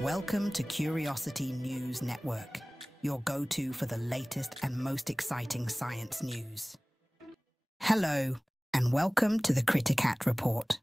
Welcome to Curiosity News Network, your go-to for the latest and most exciting science news. Hello, and welcome to the Criticat Report.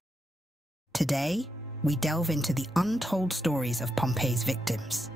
Today, we delve into the untold stories of Pompeii's victims.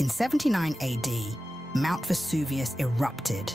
In 79 AD, Mount Vesuvius erupted,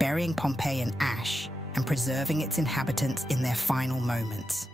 burying Pompeii in ash and preserving its inhabitants in their final moments.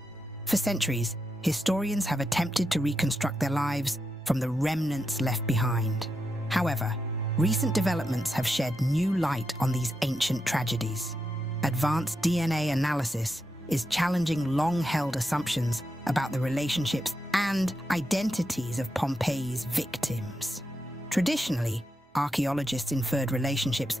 For centuries, historians have attempted to reconstruct their lives from the remnants left behind. However, recent developments have shed new light on these ancient tragedies. Advanced DNA analysis is challenging long-held assumptions about the relationships and identities of Pompeii's victims. Traditionally, archaeologists inferred relationships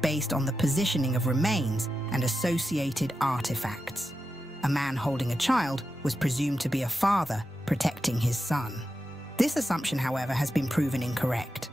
based on the positioning of remains and associated artifacts. A man holding a child was presumed to be a father protecting his son. This assumption, however, has been proven incorrect.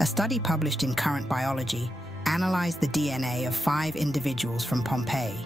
A study published in Current Biology analyzed the DNA of five individuals from Pompeii,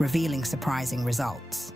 revealing surprising results.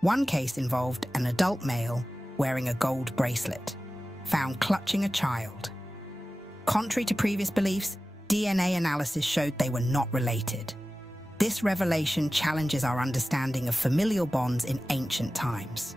One case involved an adult male wearing a gold bracelet, found clutching a child. Contrary to previous beliefs, DNA analysis showed they were not related. This revelation challenges our understanding of familial bonds in ancient times.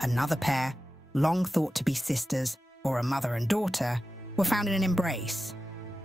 Another pair, long thought to be sisters or a mother and daughter, were found in an embrace.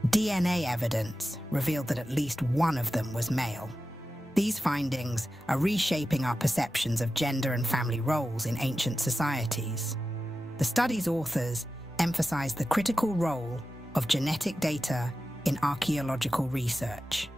DNA evidence revealed that at least one of them was male. These findings are reshaping our perceptions of gender and family roles in ancient societies. The study's authors emphasize the critical role of genetic data in archaeological research.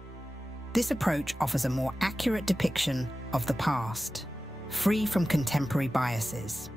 This approach offers a more accurate depiction of the past, free from contemporary biases.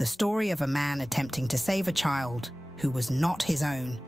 The story of a man attempting to save a child who was not his own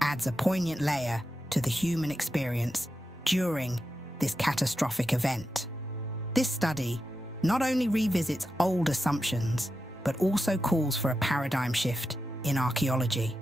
adds a poignant layer to the human experience during this catastrophic event. This study not only revisits old assumptions, but also calls for a paradigm shift in archaeology.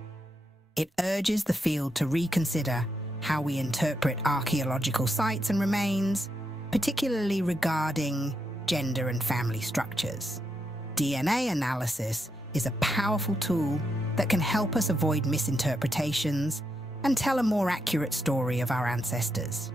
It urges the field to reconsider how we interpret archaeological sites and remains, particularly regarding gender and family structures. DNA analysis is a powerful tool that can help us avoid misinterpretations and tell a more accurate story of our ancestors.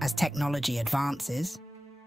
As technology advances,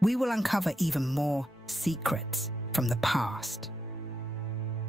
we will uncover even more secrets from the past.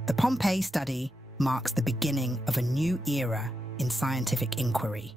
The Pompeii study marks the beginning of a new era in scientific inquiry.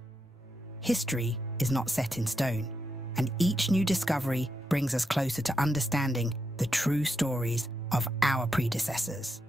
History is not set in stone, and each new discovery brings us closer to understanding the true stories of our predecessors.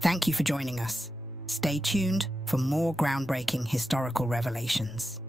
Thank you for joining us. Stay tuned for more groundbreaking historical revelations.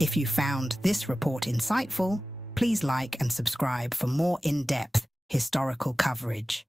If you found this report insightful, please like and subscribe for more in-depth historical coverage.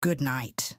Good night.